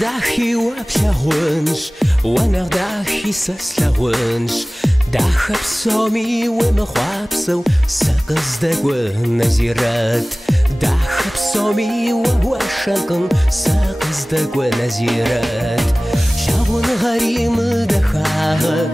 داخی و پلاونش و نرداخی سس لاونش داخب سامی و مخواب سو سقز دگو نزیرت. داخب سامی و وشنقن سقز دگو نزیرت. شاون غریم دخاغه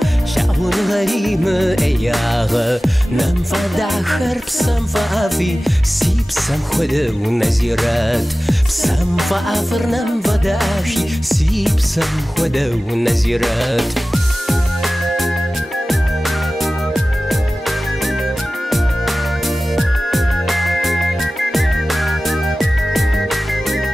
лъагъуныгъэри мыӏеягъэ нам фадахэр псэм фаӏафи си псэм хуэдэу назирэт псэм фаӏафыр нам фадахи си псэм хуэдэу назирэт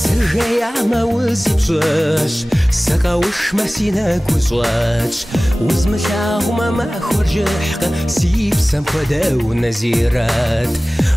Сыжеямэ узипщӏэщ Сыкъэушмэ حقا وش ما سيناك وزواج؟ وزمتها هما ما خرج حقا سيب سمكو داو ونزيرات.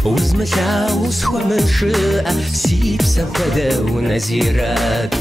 وزمتها وسخوا من شقا سيب سم خدا ونزيرات.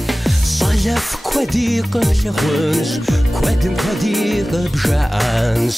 صلف كوديق لغونج كودم كوديق بجانج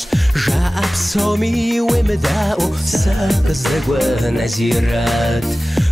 جاء بصومي ومداو ساق الزقوى نزيرات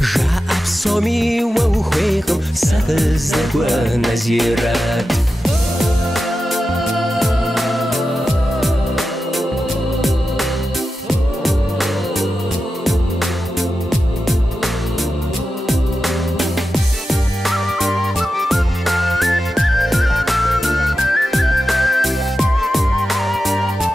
жа апсоми уаухуейхым сатыз зэква назират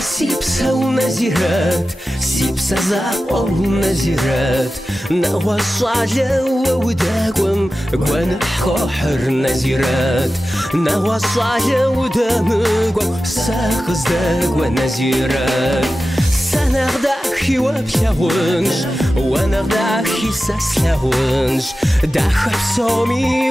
sipsa u nazirat sipsa za u nazirat na wasalya u وداقم قوان حر نزيرات نوا صالة ودامقم ساخز داق ونزيرات سنغداخي وبلاونج ونغداخي ساسلاونج داخ بصومي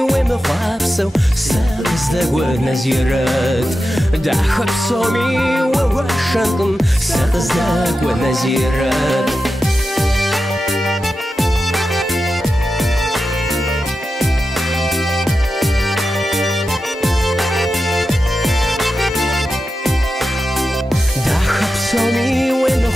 ومخابسو ساخز داق ونزيرات داخ بصومي ومخابسو Washington Sırtızda gönle ziyaret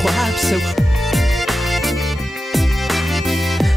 خواهبسو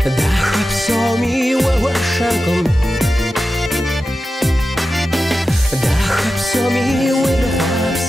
ده خبسامي ووشنكم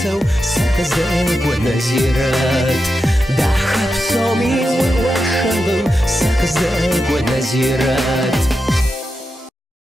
sev Saka zēgo nazirāt Да хапсом и уашалым Сака зэго назират